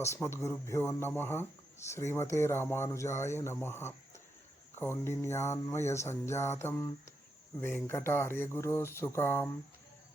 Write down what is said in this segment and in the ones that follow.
అస్మద్గురుభ్యో నమ శ్రీమతే రామానుజాయ నమ కౌండిన్యాన్వయ సంజాతం వెంకటార్యగురో సుఖాం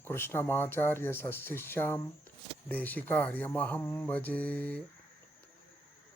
కృష్ణమాచార్య సశిష్యాం దేశికార్యమహం భజే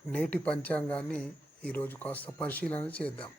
నేటి పంచాంగాన్ని ఈరోజు కాస్త పరిశీలన చేద్దాం.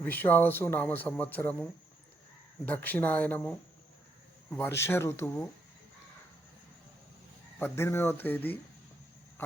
విశ్వావసు నామ సంవత్సరము దక్షిణాయనము వర్ష ఋతువు పద్దెనిమిదవ తేదీ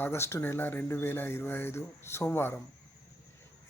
ఆగస్టు నెల రెండు వేల ఇరవై ఐదు సోమవారం.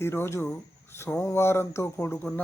ఈరోజు సోమవారంతో కూడుకున్న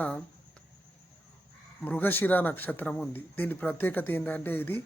మృగశిర నక్షత్రం ఉంది. దీని ప్రత్యేకత ఏంటంటే ఇది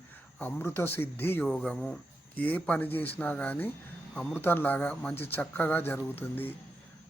అమృత సిద్ధి యోగము. ఏ పని చేసినా కానీ అమృతంలాగా మంచి చక్కగా జరుగుతుంది.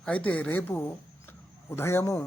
అయితే రేపు ఉదయము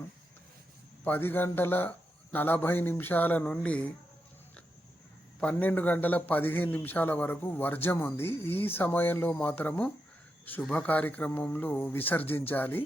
పది గంటల నలభై నిమిషాల నుండి పన్నెండు గంటల పదిహేను నిమిషాల వరకు వర్జం ఉంది. ఈ సమయంలో మాత్రము శుభ కార్యక్రమంలో విసర్జించాలి.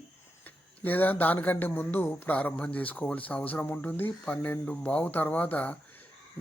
లేదా దానికంటే ముందు ప్రారంభం చేసుకోవాల్సిన అవసరం ఉంటుంది. పన్నెండు బావు తర్వాత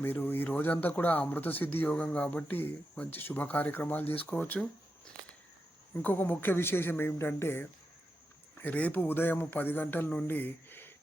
మీరు ఈ రోజంతా కూడా అమృత సిద్ధి యోగం కాబట్టి మంచి శుభ కార్యక్రమాలు చేసుకోవచ్చు. ఇంకొక ముఖ్య విశేషం ఏమిటంటే రేపు ఉదయం పది గంటల నుండి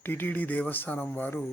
టీటీడీ దేవస్థానం వారు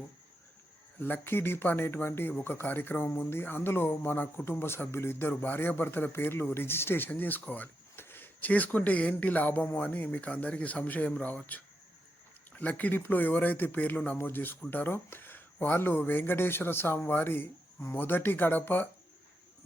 లక్కీ డీప్ అనేటువంటి ఒక కార్యక్రమం ఉంది. అందులో మన కుటుంబ సభ్యులు ఇద్దరు భార్యాభర్తల పేర్లు రిజిస్ట్రేషన్ చేసుకోవాలి. చేసుకుంటే ఏంటి లాభము అని మీకు అందరికీ సంశయం రావచ్చు. లక్కీ డిప్లో ఎవరైతే పేర్లు నమోదు చేసుకుంటారో వాళ్ళు వెంకటేశ్వర స్వామి వారి మొదటి గడప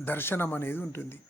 దర్శనం అనేది ఉంటుంది.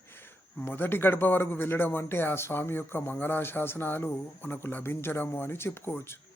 మొదటి గడప వరకు వెళ్ళడం అంటే ఆ స్వామి యొక్క మంగళాశాసనాలు మనకు లభించడము అని చెప్పుకోవచ్చు.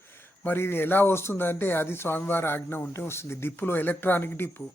మరి ఇది ఎలా వస్తుందంటే అది స్వామివారి ఆజ్ఞ ఉంటే వస్తుంది. డిప్పులో ఎలక్ట్రానిక్ డిప్పు.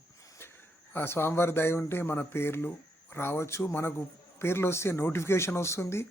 ఆ స్వామివారి దయ ఉంటే మన పేర్లు రావచ్చు. మనకు పేర్లు వస్తే నోటిఫికేషన్ వస్తుంది.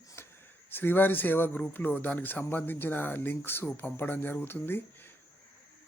శ్రీవారి సేవ గ్రూప్లో దానికి సంబంధించిన లింక్స్ పంపడం జరుగుతుంది.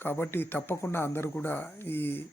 కాబట్టి తప్పకుండా అందరూ కూడా ఈ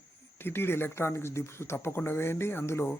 టీటీడీ ఎలక్ట్రానిక్స్ డిప్స్ తప్పకుండా వేయండి. అందులో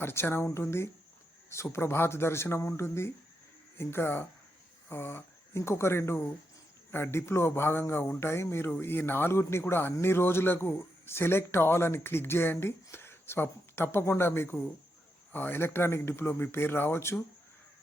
అర్చన ఉంటుంది సుప్రభాత దర్శనం ఉంటుంది. ఇంకా ఇంకొక రెండు డిప్లో భాగంగా ఉంటాయి. మీరు ఈ నాలుగుటిని కూడా అన్ని రోజులకు సెలెక్ట్ ఆల్ అని క్లిక్ చేయండి. సో తప్పకుండా మీకు ఆ, ఎలక్ట్రానిక్ డిప్లో మీ పేరు రావచ్చు.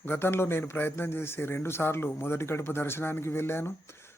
గతంలో నేను ప్రయత్నం చేసి రెండుసార్లు మొదటి గడప దర్శనానికి వెళ్ళాను.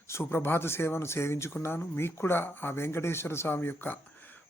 సుప్రభాత సేవను సేవించుకున్నాను. మీకు కూడా ఆ వెంకటేశ్వర స్వామి యొక్క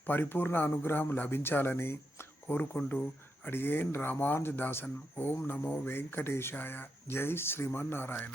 పరిపూర్ణ అనుగ్రహం లభించాలని కోరుకుంటూ అడిగేన్ రామానుజదాసన్. ఓం నమో వెంకటేశాయ. జై శ్రీమన్నారాయణ.